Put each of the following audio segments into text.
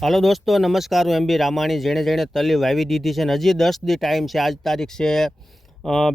હાલો દોસ્તો, નમસ્કાર, હું એમ બી રામાણી. જેણે જેણે તલી વાવી દીધી છે ને હજી દસ દી ટાઈમ છે. આજ તારીખ છે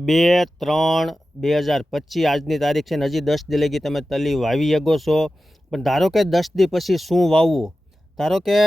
બે ત્રણ બે હજાર પચીસ. આજની તારીખ છે ને હજી દસ દી લગી તમે તલી વાવી શકો છો. પણ ધારો કે દસ દી પછી શું વાવવું? ધારો કે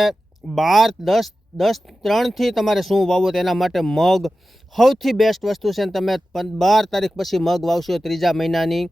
બાર, દસ દસ ત્રણથી તમારે શું વાવવું તેના માટે મગ સૌથી બેસ્ટ વસ્તુ છે ને તમે બાર તારીખ પછી મગ વાવશો ત્રીજા મહિનાની.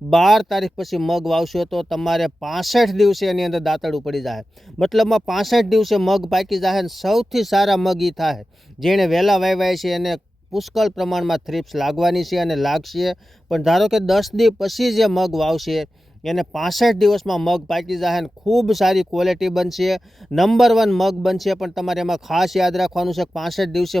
બાર તારીખ પછી મગ વાવશો તો તમારે પાસઠ દિવસે એની અંદર દાંતરડું પડી જાય મતલબમાં પાસઠ દિવસે મગ પાકી જાય અને સૌથી સારા મગ એ થાય જેણે વહેલા વાવ્યા છે એને પુષ્કળ પ્રમાણમાં થ્રીપ્સ લાગવાની છે અને લાગશે. પણ ધારો કે દસ દી પછી જે મગ વાવશે એને પાસઠ દિવસમાં મગ પાકી જાય અને ખૂબ સારી ક્વોલિટી બનશે. નંબર વન મગ બનશે, પણ તમારે એમાં ખાસ યાદ રાખવાનું છે પાસઠ દિવસે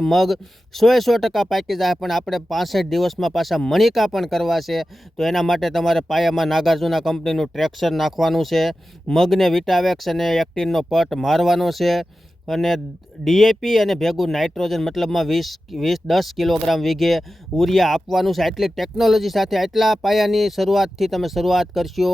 મગ સોએ સો ટકા પાકી જાય પણ આપણે પાસઠ દિવસમાં પાછા મણિકા પણ કરવા છે. તો એના માટે તમારે પાયામાં નાગાર્જુના કંપનીનું ટ્રેક્સર નાખવાનું છે. મગને વિટાવેક્સ અને એક્ટિનનો પટ મારવાનો છે. અને ડીએપી અને ભેગું નાઇટ્રોજન, મતલબમાં વીસ વીસ, દસ કિલોગ્રામ વીઘે ઉરિયા આપવાનું છે. એટલી ટેકનોલોજી સાથે એટલા પાયાની શરૂઆતથી તમે શરૂઆત કરશો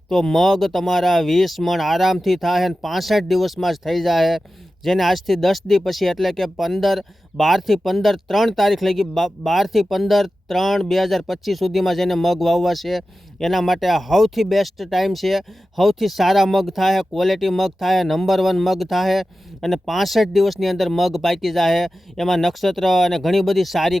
તો મગ તમારા વીસ મણ આરામથી થાય અને પાસઠ દિવસમાં જ થઈ જાય. જેને આજથી દસ દી પછી એટલે કે પંદર, બારથી પંદર ત્રણ તારીખ લઈ ગઈ બારથી પંદર ત્રણ બે હજાર પચીસ સુધીમાં જેને મગ વાવવા છે એના માટે સૌથી બેસ્ટ ટાઈમ છે. સૌથી સારા મગ થાય ક્વોલિટી મગ થાય નંબર વન મગ થાય અને પાસઠ દિવસની અંદર મગ પાકી જાય એમાં નક્ષત્ર અને ઘણી બધી સારી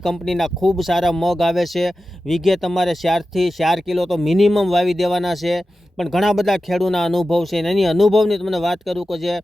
કંપનીના ખૂબ સારા મગ આવે છે. વીઘે તમારે ચારથી ચાર કિલો તો મિનિમમ વાવી દેવાના છે. પણ ઘણા બધા ખેડૂના અનુભવ છે અને એની અનુભવની તમને વાત કરું કે જે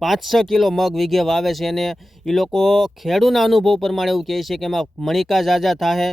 પાંચસો કિલો મગ વીઘે વાવે છે અને એ લોકો ખેડૂના અનુભવ પ્રમાણે એવું કહે છે કે એમાં મણિકા જાજા થાય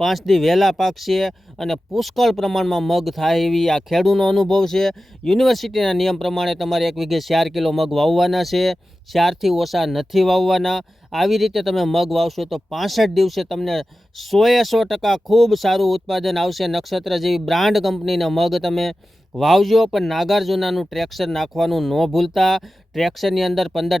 પાંચ દી વહેલા પાકશે અને પુષ્કળ પ્રમાણમાં મગ થાય એવી આ ખેડૂનો અનુભવ છે. યુનિવર્સિટીના નિયમ પ્રમાણે તમારે એક વીઘે ચાર કિલો મગ વાવવાના છે, ચારથી ઓછા નથી વાવવાના. આવી રીતે તમે મગ વાવશો તો પાસઠ દિવસે તમને સોએ સો ટકા ખૂબ સારું ઉત્પાદન આવશે. નક્ષત્ર જેવી બ્રાન્ડ કંપનીના મગ તમે વાવજો, પણ નાગાર્જુનાનું ટ્રેક્શન નાખવાનું ન ભૂલતા. ટ્રેક્શનની અંદર પંદર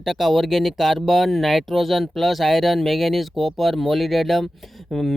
ટકા organic carbon, nitrogen plus iron, manganese, copper, molybdenum,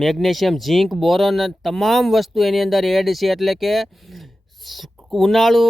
magnesium, zinc, boron તમામ વસ્તુ એની અંદર એડ છે એટલે કે ઉનાળુ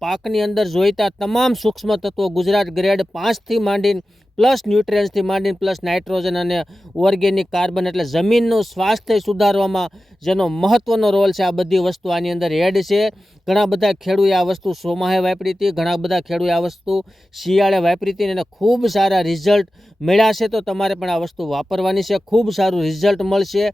પાકની અંદર જોઈતા તમામ સૂક્ષ્મ તત્વો ગુજરાત ગ્રેડ પાંચથી માંડીને પ્લસ ન્યુટ્રિયન્સથી માંડીને પ્લસ નાઇટ્રોજન અને ઓર્ગેનિક કાર્બન એટલે જમીનનું સ્વાસ્થ્ય સુધારવામાં જેનો મહત્ત્વનો રોલ છે. આ બધી વસ્તુ આની અંદર એડ છે. ઘણા બધા ખેડૂએ આ વસ્તુ સોમાહે વાપરી હતી. ઘણા બધા ખેડૂએ આ વસ્તુ શિયાળે વાપરી હતી અને ખૂબ સારા રિઝલ્ટ મળ્યા તો તમારે પણ આ વસ્તુ વાપરવાની છે. ખૂબ સારું રિઝલ્ટ મળશે.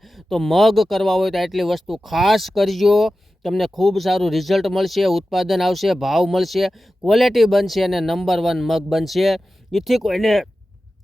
તો મગ કરવા હોય તો આટલી વસ્તુ ખાસ કરજો. તમને ખૂબ સારું રિઝલ્ટ મળશે. ઉત્પાદન આવશે. ભાવ મળશે. ક્વોલિટી બનશે અને નંબર વન મગ બનશે. એથી કોઈને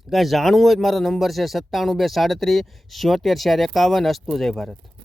કાંઈ જાણવું હોય મારો નંબર છે સત્તાણું બે સાડત્રીસ, છોતેર, ચાર એકાવન, અસ્તુ જય ભારત.